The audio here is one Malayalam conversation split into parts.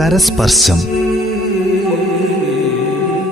കരസ്പർശം.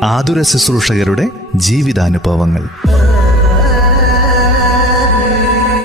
ആതുര ശുശ്രൂഷകരുടെ ജീവിതാനുഭവങ്ങൾ.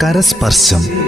കരസ്പർശം.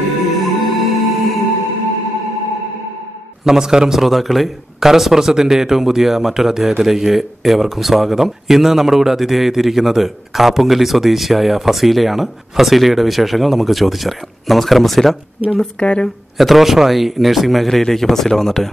നമസ്കാരം ശ്രോതാക്കളെ. കരസ്പർശത്തിന്റെ ഏറ്റവും പുതിയ മറ്റൊരു അധ്യായത്തിലേക്ക് ഏവർക്കും സ്വാഗതം. ഇന്ന് നമ്മുടെ കൂടെ അതിഥിയായി എത്തിയിരിക്കുന്നത് കാപ്പുങ്കലി സ്വദേശിയായ ഫസീലയാണ്. ഫസീലയുടെ വിശേഷങ്ങൾ നമുക്ക് ചോദിച്ചറിയാം. നമസ്കാരം ഫസീല. നമസ്കാരം. എത്ര വർഷമായി നഴ്സിംഗ് മേഖലയിലേക്ക് ഫസീല വന്നിട്ട്?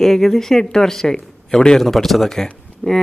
ഏകദേശം എട്ട് വർഷമായി. എവിടെയായിരുന്നു പഠിച്ചതൊക്കെ?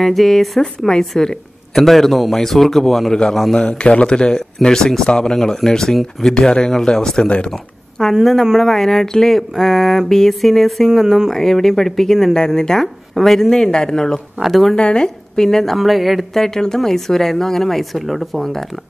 ജെ എസ് എസ് മൈസൂർ എന്തായിരുന്നു മൈസൂർക്ക് പോകാനൊരു കാരണം? അന്ന് കേരളത്തിലെ നഴ്സിംഗ് സ്ഥാപനങ്ങൾ നഴ്സിംഗ് വിദ്യാലയങ്ങളുടെ അവസ്ഥ എന്തായിരുന്നു? അന്ന് നമ്മളെ വയനാട്ടിൽ ബി എസ് സി നഴ്സിംഗ് ഒന്നും എവിടെയും പഠിപ്പിക്കുന്നുണ്ടായിരുന്നില്ല. വരുന്നേ ഉണ്ടായിരുന്നുള്ളൂ. അതുകൊണ്ടാണ് പിന്നെ നമ്മൾ എടുത്തായിട്ടുള്ളത് മൈസൂരായിരുന്നു. അങ്ങനെ മൈസൂരിലോട്ട് പോകാൻ കാരണം.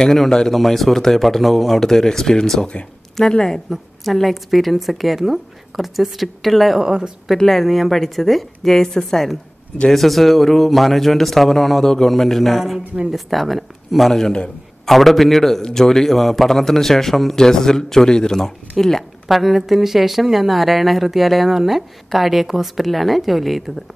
എങ്ങനെ ഉണ്ടായിരുന്നു മൈസൂരത്തെ പഠനവും അവിടുത്തെ ഒരു എക്സ്പീരിയൻസും ഒക്കെ? നല്ലതായിരുന്നു നല്ല എക്സ്പീരിയൻസ് ഒക്കെ ആയിരുന്നു. കുറച്ച് സ്ട്രിക്റ്റ് ഉള്ള ഹോസ്പിറ്റലായിരുന്നു ഞാൻ പഠിച്ചത്. ജെ എസ് എസ് ആയിരുന്നു. ജെ എസ് എസ് ഒരു മാനേജ്മെന്റ് സ്ഥാപനമാണോ അതോ ഗവൺമെന്റിന് മാനേജ്മെന്റ് സ്ഥാപനം. മാനേജ്മെന്റ് ആയിരുന്നു? അവിടെ പിന്നീട് ജോലി പഠനത്തിന് ശേഷം ജെ എസ് എസിൽ ജോലി ചെയ്തിരുന്നോ? ഇല്ല. പഠനത്തിന് ശേഷം ഞാൻ നാരായണ ഹൃദയാലയം എന്ന് പറഞ്ഞ കാർഡിയക് ഹോസ്പിറ്റലാണ് ജോലി ചെയ്തത്.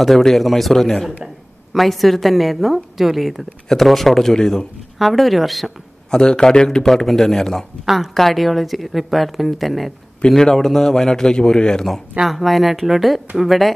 അതെവിടെയായിരുന്നു? മൈസൂർ തന്നെയായിരുന്നു? മൈസൂരിൽ തന്നെയായിരുന്നു ജോലി ചെയ്തത്. എത്ര വർഷം അവിടെ ജോലി ചെയ്തു? അവിടെ ഒരു വർഷം. അത് കാർഡിയാക് ഡിപ്പാർട്ട്മെന്റ് തന്നെയായിരുന്നോ? ആ കാർഡിയോളജി ഡിപ്പാർട്ട്മെന്റ് തന്നെയായിരുന്നു. പിന്നീട് അവിടുന്ന് വയനാട്ടിലേക്ക് പോരുകയായിരുന്നോ? ആ വയനാട്ടിലോട്ട് ഇവിടെ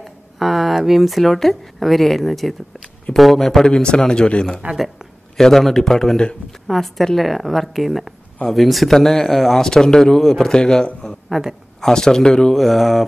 വിംസിലോട്ട് വരികയായിരുന്നു ചെയ്തത്. ഇപ്പോ മേപ്പാടി വിംസിലാണ് ജോലി ചെയ്യുന്നത്. അതെ. ഏതാണ് ഡിപ്പാർട്ട്മെന്റ്? ആസ്റ്ററിൽ വർക്ക് ചെയ്യുന്നത് വിംസി തന്നെ ആസ്റ്ററിന്റെ ഒരു പ്രത്യേക അതെ. ആസ്റ്ററിന്റെ ഒരു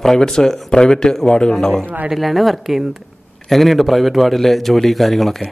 പ്രൈവറ്റ് പ്രൈവറ്റ് വാർഡുകൾ ഉണ്ടാവും. വാർഡിലാണ് വർക്ക് ചെയ്യുന്നത്. എങ്ങനെയുണ്ട് പ്രൈവറ്റ് വാർഡിലെ ജോലി കാര്യങ്ങളൊക്കെ?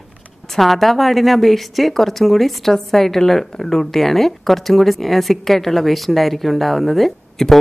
സാധാ വാർഡിനെ അപേക്ഷിച്ച് കുറച്ചും കൂടി സ്ട്രെസ് ആയിട്ടുള്ള ഡ്യൂട്ടിയാണ്. കുറച്ചും കൂടി സിക്ക് ആയിട്ടുള്ള പേഷ്യന്റ് ആയിരിക്കും ഉണ്ടാവുന്നത്. ഇപ്പോ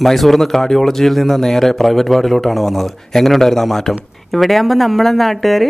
മൈസൂറിൽ നിന്ന് കാർഡിയോളജിയിൽ നിന്ന് നേരെ പ്രൈവറ്റ് വാർഡിലോട്ടാണ് വന്നത്. എങ്ങനെയുണ്ടായിരുന്നു ആ മാറ്റം? ഇവിടെ ആകുമ്പോൾ നമ്മളെ നാട്ടുകാർ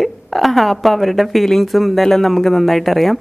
അപ്പോൾ അവരുടെ ഫീലിങ്സും ഇതെല്ലാം നമുക്ക് നന്നായിട്ട് അറിയാം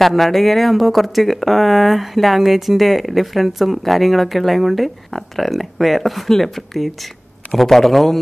കർണാടകയിലാകുമ്പോൾ കുറച്ച് ലാംഗ്വേജിന്റെ ഡിഫറൻസും കാര്യങ്ങളൊക്കെ ഉള്ളത് കൊണ്ട് അത്ര തന്നെ വേറെ ഒന്നുമില്ല പ്രത്യേകിച്ച്. അപ്പോൾ പഠനവും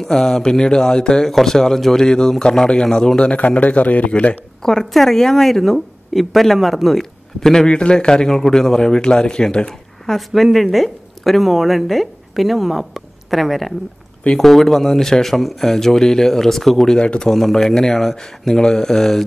പിന്നീട് ആദ്യത്തെ കുറച്ച് കാലം ജോലി ചെയ്തതും കർണാടകയാണ്. അതുകൊണ്ട് തന്നെ കന്നഡയൊക്കെ അറിയായിരിക്കും അല്ലേ? കുറച്ചറിയാമായിരുന്നു ഇപ്പം എല്ലാം മറന്നുപോയി. പിന്നെ വീട്ടിലെ കാര്യങ്ങൾ കൂടി ഒന്ന് പറയാം. വീട്ടിൽ ആരൊക്കെയുണ്ട്? ഹസ്ബൻഡ് ഉണ്ട് ഒരു മോളുണ്ട് പിന്നെ ഉമ്മ ഇത്രയും പേരാണ്. ഈ കോവിഡ് വന്നതിന് ശേഷം ജോലിയിൽ റിസ്ക് കൂടിയതായിട്ട് തോന്നുന്നുണ്ടോ? എങ്ങനെയാണ് നിങ്ങൾ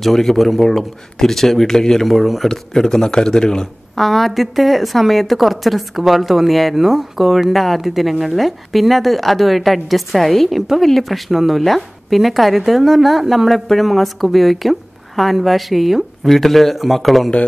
ജോലിക്ക് വരുമ്പോഴും തിരിച്ച് വീട്ടിലേക്ക് ചെല്ലുമ്പോഴും എടുക്കുന്ന കരുതലുകൾ ആദ്യത്തെ സമയത്ത് കുറച്ച് റിസ്ക് പോലെ തോന്നിയായിരുന്നു കോവിഡിന്റെ ആദ്യ ദിനങ്ങളിൽ പിന്നെ അത് അതുമായിട്ട് അഡ്ജസ്റ്റ് ആയി. ഇപ്പൊ വലിയ പ്രശ്നമൊന്നുമില്ല. പിന്നെ കരുതൽ എന്ന് പറഞ്ഞാൽ നമ്മളെപ്പോഴും മാസ്ക് ഉപയോഗിക്കും. ഹാൻഡ് വാഷ് ചെയ്യും. വീട്ടിൽ മക്കളുണ്ട്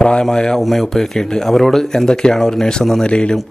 പ്രായമായ ഉമ്മയും ഉപ്പയൊക്കെ ഉണ്ട്. അവരോട് എന്തൊക്കെയാണ് ഒരു നേഴ്സ് എന്ന നിലയിലും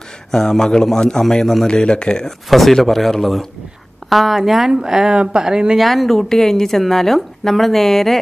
മകളും അമ്മ എന്ന നിലയിലൊക്കെ ഫസീല പറയാറുള്ളത്? ആ ഞാൻ പറയുന്നത് ഞാൻ ഡ്യൂട്ടി കഴിഞ്ഞ് ചെന്നാലും നമ്മൾ നേരെ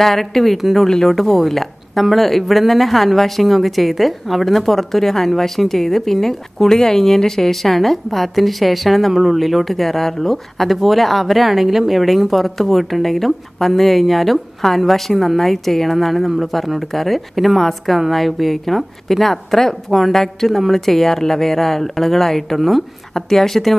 ഡയറക്റ്റ് വീട്ടിന്റെ ഉള്ളിലോട്ട് പോവില്ല. നമ്മൾ ഇവിടെ നിന്ന് തന്നെ ഹാൻഡ് വാഷിംഗ് ഒക്കെ ചെയ്ത് അവിടുന്ന് പുറത്തൊരു ഹാൻഡ് വാഷിംഗ് ചെയ്ത് പിന്നെ കുളി കഴിഞ്ഞതിന്റെ ശേഷമാണ് ബാത്തിന് ശേഷമാണ് നമ്മൾ ഉള്ളിലോട്ട് കയറാറുള്ളൂ അതുപോലെ അവരാണെങ്കിലും എവിടെയെങ്കിലും പുറത്ത് പോയിട്ടുണ്ടെങ്കിലും വന്നു കഴിഞ്ഞാലും ഹാൻഡ് വാഷിംഗ് നന്നായി ചെയ്യണം എന്നാണ് നമ്മൾ പറഞ്ഞു കൊടുക്കാറ്. പിന്നെ മാസ്ക് നന്നായി ഉപയോഗിക്കണം. പിന്നെ അത്ര കോണ്ടാക്ട് നമ്മൾ ചെയ്യാറില്ല. വേറെ ആളുകളായിട്ടൊന്നും. അത്യാവശ്യത്തിന്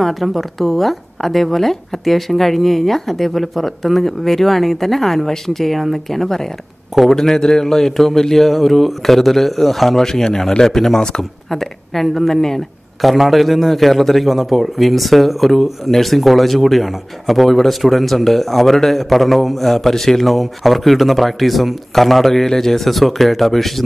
മാത്രം പുറത്തു പോവുക. അതേപോലെ അത്യാവശ്യം കഴിഞ്ഞു കഴിഞ്ഞാൽ അതേപോലെ പുറത്തുനിന്ന് വരുവാണെങ്കിൽ തന്നെ ഹാൻഡ് വാഷിംഗ് ചെയ്യണം എന്നൊക്കെയാണ് പറയാറ്. കോവിഡിനെതിരെയുള്ള ഏറ്റവും വലിയ ഒരു കരുതൽ ഹാൻഡ് വാഷിംഗ് തന്നെയാണ് അല്ലേ? പിന്നെ മാസ്കും. അതെ രണ്ടും തന്നെയാണ്. കർണാടകയിൽ നിന്ന് കേരളത്തിലേക്ക് വന്നപ്പോൾ വിംസ് ഒരു നഴ്സിംഗ് കോളേജ് കൂടിയാണ്. അപ്പോൾ ഇവിടെ സ്റ്റുഡൻസ് ഉണ്ട്. അവരുടെ പഠനവും പരിശീലനവും അവർക്ക് കിട്ടുന്ന പ്രാക്ടീസും കർണാടകയിലെ ജെ എസ് എസും ഒക്കെ ആയിട്ട് അപേക്ഷിച്ച്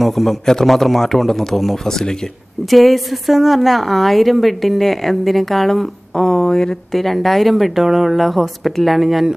നോക്കുമ്പോൾ എത്രമാത്രം മാറ്റമുണ്ടെന്ന് തോന്നുന്നു ഫസിലേക്ക് ജെ എസ് എസ് എന്ന് പറഞ്ഞാൽ ആയിരം ബെഡിന്റെ എന്തിനേക്കാളും ഉയരത്തി രണ്ടായിരം ബെഡോളം ഉള്ള ഹോസ്പിറ്റലിലാണ് ഞാൻ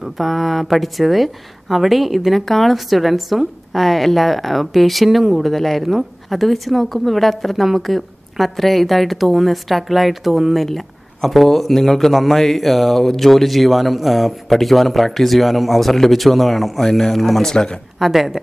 പഠിച്ചത്. അവിടെ ഇതിനേക്കാളും സ്റ്റുഡൻസും എല്ലാ പേഷ്യന്റും കൂടുതലായിരുന്നു. അത് വെച്ച് നോക്കുമ്പോൾ ഇവിടെ അത്ര നമുക്ക് അത്ര ഇതായിട്ട് തോന്നുന്നു സ്ട്രഗിളായിട്ട് തോന്നുന്നില്ല. അപ്പോൾ നിങ്ങൾക്ക് നന്നായി ജോലി ചെയ്യുവാനും പഠിക്കുവാനും പ്രാക്ടീസ് ചെയ്യുവാനും അവസരം ലഭിച്ചു എന്ന് വേണം അതിനെ മനസ്സിലാക്കാൻ. അതെ അതെ.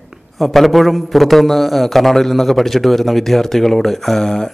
പലപ്പോഴും പുറത്തുനിന്ന് കർണാടകയിൽ നിന്നൊക്കെ പഠിച്ചിട്ട് വരുന്ന വിദ്യാർത്ഥികളോട്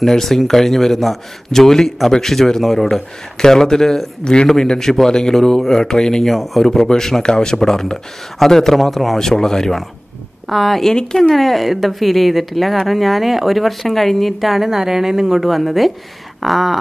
നഴ്സിംഗ് കഴിഞ്ഞു വരുന്ന ജോലി അപേക്ഷിച്ച് വരുന്നവരോട് കേരളത്തിൽ വീണ്ടും ഇന്റേൺഷിപ്പോ അല്ലെങ്കിൽ ഒരു ട്രെയിനിങ്ങോ ഒരു പ്രൊബേഷനൊക്കെ ആവശ്യപ്പെടാറുണ്ട്. അത് എത്രമാത്രം ആവശ്യമുള്ള കാര്യമാണ്? എനിക്കങ്ങനെ ഇത് ഫീൽ ചെയ്തിട്ടില്ല. കാരണം ഞാൻ ഒരു വർഷം കഴിഞ്ഞിട്ടാണ് നാരായണയിൽ നിന്ന് ഇങ്ങോട്ട് വന്നത്.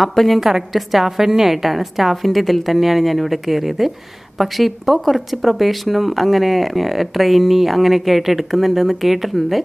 അപ്പം ഞാൻ കറക്റ്റ് സ്റ്റാഫ് തന്നെ ആയിട്ടാണ് സ്റ്റാഫിന്റെ ഇതിൽ തന്നെയാണ് ഞാനിവിടെ ഇവിടെ കയറിയത് പക്ഷേ ഇപ്പോൾ കുറച്ച് പ്രൊബേഷനും അങ്ങനെ ട്രെയിനി അങ്ങനെയൊക്കെ ആയിട്ട് എടുക്കുന്നുണ്ടെന്ന് കേട്ടിട്ടുണ്ട്.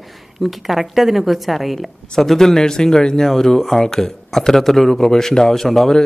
എനിക്ക് കറക്റ്റ് അതിനെക്കുറിച്ച് അറിയില്ല. സത്യത്തിൽ നഴ്സിംഗ് കഴിഞ്ഞ ഒരു ആൾക്ക് അത്തരത്തിലൊരു പ്രൊബേഷന്റെ ആവശ്യമുണ്ട്. അവർ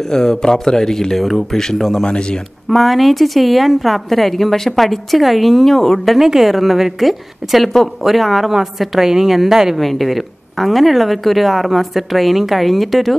പ്രാപ്തരായിരിക്കില്ലേ ഒരു പേഷ്യന്റ് ഒന്ന് മാനേജ് ചെയ്യാൻ? മാനേജ് ചെയ്യാൻ പ്രാപ്തരായിരിക്കും. പക്ഷെ പഠിച്ചു കഴിഞ്ഞു ഉടനെ കയറുന്നവർക്ക് ചിലപ്പോൾ ഒരു ആറ് മാസത്തെ ട്രെയിനിങ് എന്തായാലും വേണ്ടി വരും. അങ്ങനെയുള്ളവർക്ക് ഒരു ആറ് മാസത്തെ ട്രെയിനിങ് കഴിഞ്ഞിട്ടൊരു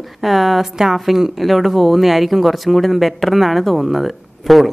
സ്റ്റാഫിങ്ങിലോട്ട് പോകുന്നതായിരിക്കും കുറച്ചും കൂടി ബെറ്റർ എന്നാണ് തോന്നുന്നത്. ഇപ്പോൾ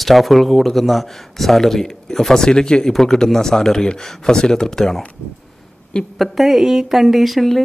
സ്റ്റാഫുകൾക്ക് കൊടുക്കുന്ന സാലറി ഫസീലയ്ക്ക് ഇപ്പോൾ കിട്ടുന്ന സാലറിയിൽ ഫസീല തൃപ്തിയാണോ? ഇപ്പോഴത്തെ ഈ കണ്ടീഷനിൽ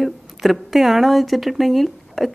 തൃപ്തിയാണോ വെച്ചിട്ടുണ്ടെങ്കിൽ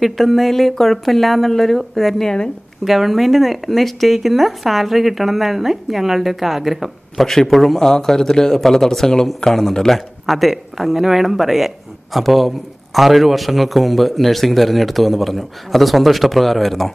കിട്ടുന്നതിൽ കുഴപ്പമില്ല എന്നുള്ളൊരു ഇത് തന്നെയാണ്. ഗവൺമെന്റ് നിശ്ചയിക്കുന്ന സാലറി കിട്ടണം എന്നാണ് ഞങ്ങളുടെയൊക്കെ ആഗ്രഹം. പക്ഷെ ഇപ്പോഴും ആ കാര്യത്തിൽ പല തടസ്സങ്ങളും കാണുന്നുണ്ട് അല്ലേ? അതെ അങ്ങനെ വേണം പറയാൻ. അപ്പോൾ ആറേഴ് വർഷങ്ങൾക്ക് മുമ്പ് നഴ്സിംഗ് തിരഞ്ഞെടുത്തു എന്ന് പറഞ്ഞു. അത് സ്വന്തം ഇഷ്ടപ്രകാരമായിരുന്നോ?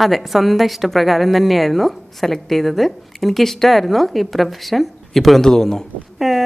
അതെ സ്വന്തം ഇഷ്ടപ്രകാരം തന്നെയായിരുന്നു സെലക്ട് ചെയ്തത്. എനിക്കിഷ്ടമായിരുന്നു ഈ പ്രൊഫഷൻ. ഇപ്പോൾ എന്ത് തോന്നുന്നു?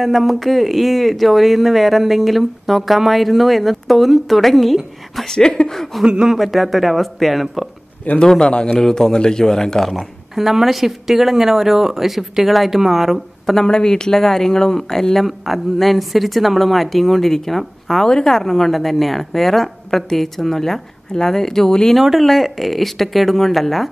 നമുക്ക് ഈ ജോലിയിൽ നിന്ന് വേറെ എന്തെങ്കിലും നോക്കാമായിരുന്നു എന്ന് തോന്നി തുടങ്ങി. പക്ഷെ ഒന്നും പറ്റാത്തൊരവസ്ഥയാണ് ഇപ്പോൾ എന്തുകൊണ്ടാണ് അങ്ങനെ ഒരു തോന്നലിലേക്ക് വരാൻ കാരണം? നമ്മുടെ ഷിഫ്റ്റുകൾ ഇങ്ങനെ ഓരോ ഷിഫ്റ്റുകളായിട്ട് മാറും. അപ്പം നമ്മുടെ വീട്ടിലെ കാര്യങ്ങളും എല്ലാം അതിനനുസരിച്ച് നമ്മൾ മാറ്റിയും കൊണ്ടിരിക്കണം ആ ഒരു കാരണം കൊണ്ട് തന്നെയാണ്. വേറെ പ്രത്യേകിച്ചൊന്നുമില്ല. അല്ലാതെ ജോലിയിനോടുള്ള ഇഷ്ടക്കേടും കൊണ്ടല്ല.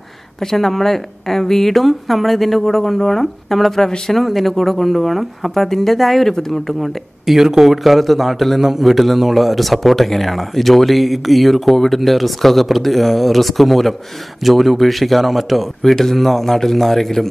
പക്ഷെ നമ്മളെ വീടും നമ്മൾ ഇതിന്റെ കൂടെ കൊണ്ടുപോകണം. നമ്മളെ പ്രൊഫഷനും ഇതിന്റെ കൂടെ കൊണ്ടുപോകണം. അപ്പോൾ അതിന്റെതായ ഒരു ബുദ്ധിമുട്ടും കൊണ്ട്. ഈ ഒരു കോവിഡ് കാലത്ത് നാട്ടിൽ നിന്നും വീട്ടിൽ നിന്നുമുള്ള ഒരു സപ്പോർട്ട് എങ്ങനെയാണ്? ഈ ജോലി ഈ ഒരു കോവിഡിന്റെ റിസ്ക് ഒക്കെ പ്രതി റിസ്ക് മൂലം ജോലി ഉപേക്ഷിക്കാനോ മറ്റോ വീട്ടിൽ നിന്നോ നാട്ടിൽ നിന്നോ ആരെങ്കിലും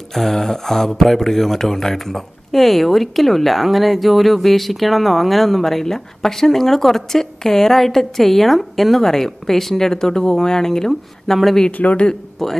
അഭിപ്രായപ്പെടുകയോ മറ്റോ ഉണ്ടായിട്ടുണ്ടോ? ഏയ് ഒരിക്കലുമില്ല അങ്ങനെ ജോലി ഉപേക്ഷിക്കണമെന്നോ അങ്ങനെ ഒന്നും പറയില്ല. പക്ഷെ നിങ്ങൾ കുറച്ച് കെയർ ആയിട്ട് ചെയ്യണം എന്ന് പറയും. പേഷ്യന്റെ അടുത്തോട്ട് പോവുകയാണെങ്കിലും നമ്മൾ വീട്ടിലോട്ട്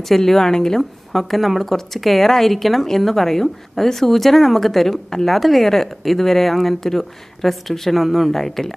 ചെല്ലുകയാണെങ്കിലും ഒക്കെ നമ്മൾ കുറച്ച് കെയർ ആയിരിക്കണം എന്ന് പറയും. അത് സൂചന നമുക്ക് തരും. അല്ലാതെ വേറെ ഇതുവരെ അങ്ങനത്തെ ഒരു റെസ്ട്രിക്ഷൻ ഒന്നും ഉണ്ടായിട്ടില്ല.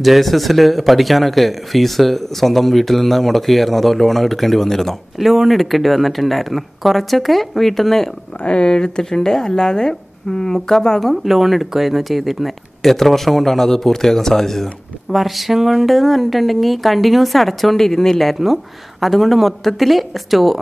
ജെ എസ് എസിൽ പഠിക്കാനൊക്കെ ഫീസ് സ്വന്തം വീട്ടിൽ നിന്ന് മുടക്കുകയായിരുന്നു? അതോ ലോൺ എടുക്കേണ്ടി വന്നിരുന്നോ? ലോൺ എടുക്കേണ്ടി വന്നിട്ടുണ്ടായിരുന്നു. കുറച്ചൊക്കെ വീട്ടിൽ നിന്ന് എടുത്തിട്ടുണ്ട്. അല്ലാതെ മുക്കാ ഭാഗം ലോൺ എടുക്കുമായിരുന്നു ചെയ്തിരുന്നത് എത്ര വർഷം കൊണ്ടാണ് അത് പൂർത്തിയാക്കാൻ സാധിച്ചത്? വർഷം കൊണ്ട് എന്ന് പറഞ്ഞിട്ടുണ്ടെങ്കിൽ കണ്ടിന്യൂസ് അടച്ചുകൊണ്ടിരുന്നില്ലായിരുന്നു അതുകൊണ്ട് മൊത്തത്തിൽ സ്റ്റോ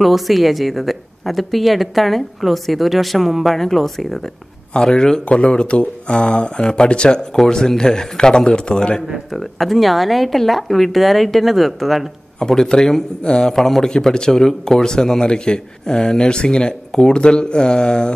ക്ലോസ് ചെയ്യുക ചെയ്തത്. അതിപ്പോൾ ഈ അടുത്താണ് ക്ലോസ് ചെയ്തത്. ഒരു വർഷം മുമ്പാണ് ക്ലോസ് ചെയ്തത്. ആറേഴ് കൊല്ലം എടുത്തു പഠിച്ച കോഴ്സിന്റെ കടം തീർത്തത് അല്ലേ? തീർത്തത്. അത് ഞാനായിട്ടല്ല വീട്ടുകാരായിട്ട് തന്നെ തീർത്തതാണ്. അപ്പോൾ ഇത്രയും പണം മുടക്കി പഠിച്ച ഒരു കോഴ്സ് എന്ന നിലയ്ക്ക് നഴ്സിങ്ങിന് കൂടുതൽ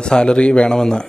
സാലറി വേണമെന്ന്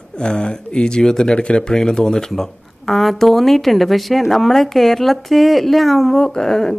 ഈ ജീവിതത്തിന്റെ ഇടയ്ക്ക് എപ്പോഴെങ്കിലും തോന്നിയിട്ടുണ്ടോ? ആ തോന്നിയിട്ടുണ്ട്. പക്ഷേ നമ്മളെ കേരളത്തിലാവുമ്പോൾ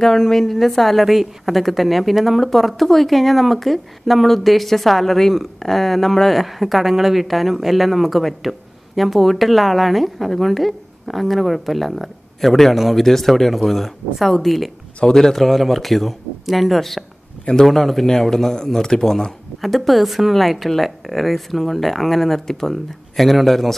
ഗവൺമെന്റിന്റെ സാലറി അതൊക്കെ തന്നെയാണ് പിന്നെ നമ്മൾ പുറത്ത് പോയി കഴിഞ്ഞാൽ നമുക്ക് നമ്മൾ ഉദ്ദേശിച്ച സാലറിയും നമ്മളെ കടങ്ങൾ വീട്ടാനും എല്ലാം നമുക്ക് പറ്റും. ഞാൻ പോയിട്ടുള്ള ആളാണ്. അതുകൊണ്ട് അങ്ങനെ കുഴപ്പമില്ല എന്ന് പറയും. എവിടെയാണ്? വിദേശത്ത് എവിടെയാണ് പോയത്? സൗദിയിൽ സൗദിയിൽ എത്ര കാലം വർക്ക് ചെയ്തു? രണ്ട് വർഷം. എന്തുകൊണ്ടാണ് പിന്നെ അവിടുന്ന് നിർത്തി പോകുന്നത് അത് പേഴ്സണൽ ആയിട്ടുള്ള റീസണും കൊണ്ട് അങ്ങനെ നിർത്തി പോകുന്നത് എങ്ങനെയുണ്ടായിരുന്നു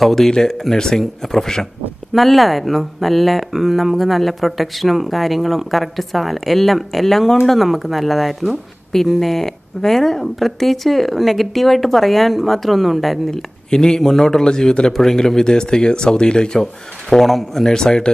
സൗദിയിലെ നഴ്സിംഗ് പ്രൊഫഷൻ നല്ലതായിരുന്നു. നല്ല നമുക്ക് നല്ല പ്രൊട്ടക്ഷനും കാര്യങ്ങളും കറക്റ്റ് സാല എല്ലാം എല്ലാം കൊണ്ടും നമുക്ക് നല്ലതായിരുന്നു. പിന്നെ വേറെ പ്രത്യേകിച്ച് നെഗറ്റീവായിട്ട് പറയാൻ മാത്രമൊന്നും ഉണ്ടായിരുന്നില്ല. ഇനി മുന്നോട്ടുള്ള ജീവിതത്തിൽ എപ്പോഴെങ്കിലും വിദേശത്തേക്ക് സൗദിയിലേക്കോ പോകണം നേഴ്സായിട്ട്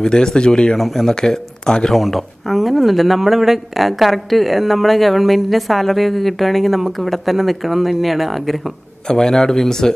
വിദേശത്ത് ജോലി ചെയ്യണം എന്നൊക്കെ ആഗ്രഹമുണ്ടോ? അങ്ങനൊന്നുമില്ല. നമ്മളിവിടെ കറക്റ്റ് നമ്മളെ ഗവൺമെന്റിന്റെ സാലറി ഒക്കെ കിട്ടുവാണെങ്കിൽ നമുക്ക് ഇവിടെ തന്നെ നിൽക്കണം എന്ന് തന്നെയാണ് ആഗ്രഹം. വയനാട് വിംസ്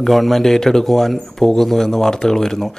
ഗവൺമെന്റ് ഗവൺമെന്റ് ഏറ്റെടുക്കുവാൻ പോകുന്നു എന്ന് വാർത്തകൾ വരുന്നു.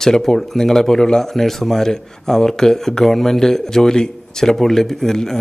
ചിലപ്പോൾ നിങ്ങളെപ്പോലുള്ള നഴ്സുമാർ അവർക്ക് ഗവൺമെന്റ് ജോലി ചിലപ്പോൾ ലഭി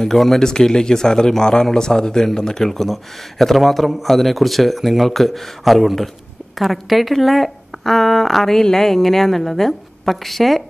ഗവൺമെന്റ് സ്കെയിലിലേക്ക് സാലറി മാറാനുള്ള സാധ്യതയുണ്ടെന്ന് കേൾക്കുന്നു. എത്രമാത്രം അതിനെക്കുറിച്ച് നിങ്ങൾക്ക് അറിവുണ്ട്? കറക്റ്റായിട്ടുള്ള അറിയില്ല എങ്ങനെയാന്നുള്ളത്. പക്ഷേ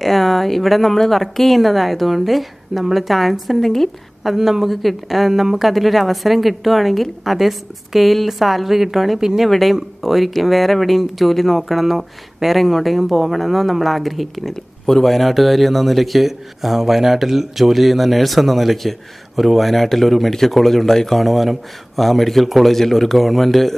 ഇവിടെ നമ്മൾ വർക്ക് ചെയ്യുന്നതായതുകൊണ്ട് നമ്മൾ ചാൻസ് ഉണ്ടെങ്കിൽ അത് നമുക്ക് കിട്ട- നമുക്ക് അതിലൊരു അവസരം കിട്ടുവാണെങ്കിൽ അതേ സ്കെയിലിൽ സാലറി കിട്ടുവാണെങ്കിൽ പിന്നെ എവിടെയും ഒരിക്കലും വേറെ എവിടെയും ജോലി നോക്കണമെന്നോ വേറെ എങ്ങോട്ടെങ്കിലും പോകണമെന്നോ നമ്മൾ ആഗ്രഹിക്കുന്നില്ല. ഒരു വയനാട്ടുകാരി എന്ന നിലയ്ക്ക് വയനാട്ടിൽ ജോലി ചെയ്യുന്ന നേഴ്സ് എന്ന നിലയ്ക്ക് ഒരു വയനാട്ടിൽ ഒരു മെഡിക്കൽ കോളേജ് ഉണ്ടായി കാണുവാനും ആ മെഡിക്കൽ കോളേജിൽ ഒരു ഗവൺമെന്റ്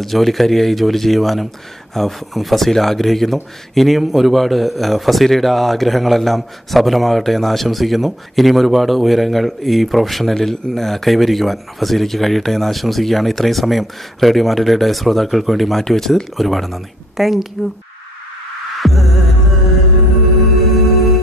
ജോലിക്കാരിയായി ജോലി ചെയ്യുവാനും ഫസീല ആഗ്രഹിക്കുന്നു. ഇനിയും ഒരുപാട് ഫസീലയുടെ ആ ആഗ്രഹങ്ങളെല്ലാം സഫലമാകട്ടെ എന്ന് ആശംസിക്കുന്നു. ഇനിയും ഒരുപാട് ഉയരങ്ങൾ ഈ പ്രൊഫഷണലിൽ കൈവരിക്കുവാൻ ഫസീലയ്ക്ക് കഴിയട്ടെ എന്ന് ആശംസിക്കുകയാണ്. ഇത്രയും സമയം റേഡിയോ മാറ്റിലയുടെ ശ്രോതാക്കൾക്ക് വേണ്ടി മാറ്റിവെച്ചതിൽ ഒരുപാട് നന്ദി. താങ്ക്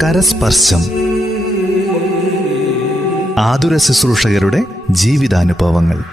കരസ്പർശം. ആതുര ശുശ്രൂഷകരുടെ ജീവിതാനുഭവങ്ങൾ.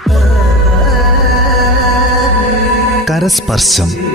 കരസ്പർശം.